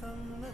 ئاسمانی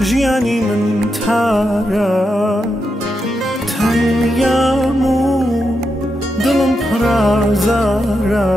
ژیانی من تارە تەنیام و دڵم پرازارە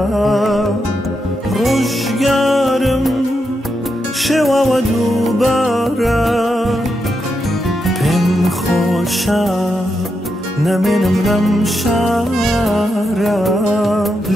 ڕۆژگارم شێواوە دووبارە پێم خۆشە نەمێنم لەم شارە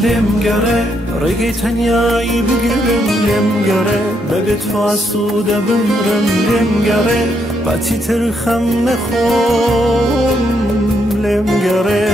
لێم گەڕێ ڕێگەی تەنیایی بگرم لێم گەڕێ بەبێت فاسوودە بمرم لێم گەڕێ باچی تر خەم نەخۆم لێم گەڕێ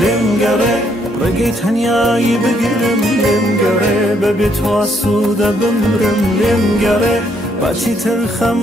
لێم گەڕێ ڕێگەی تەنیایی بگرم لێم گەڕێ بەبێت فاسوودە بمرم لێم گەڕێ باچی تر خەم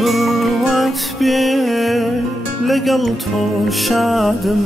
بڕوات بێ لەگەڵ تۆ شادم.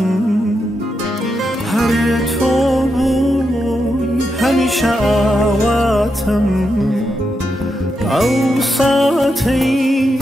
هەر تۆ بووی هەمیشە ئاواتم ئەو ساتەی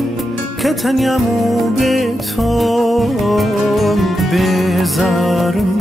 کە تەنیام و بێ تۆم بێزارم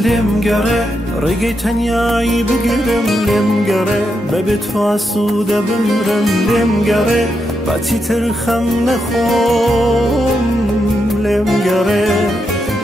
لێم گەڕێ ڕێگەی تەنیایی بگرم لێم گەڕێ بەبێت فاسوودە بمرم لێم گەڕێ باچی تر خەم نەخۆم لێم گەڕێ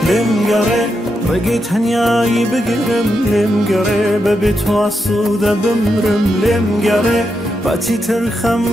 لێم گەڕێ ڕێگەی تەنیایی بگرم لێم گەڕێ بەبێت فاسوودە بمرم لێم گەڕێ باچی تر خەم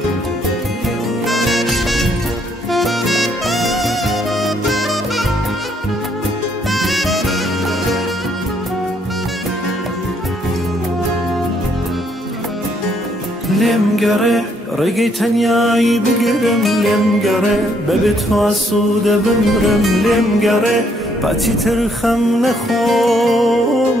لێم گەڕێ ڕێگەی تەنیایی بگرم لێم گەڕێ بەبێت فاسوودە بمرم لێم گەڕێ باچی تر خەم نەخۆم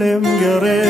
لێم گەڕێ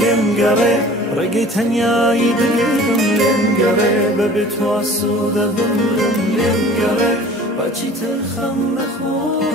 لێم گەڕێ ڕێگەی تەنیایی بگرم لێم گەڕێ بەبێت فاسوودە بمرم لێم گەڕێ باچی تر خەم نەخۆم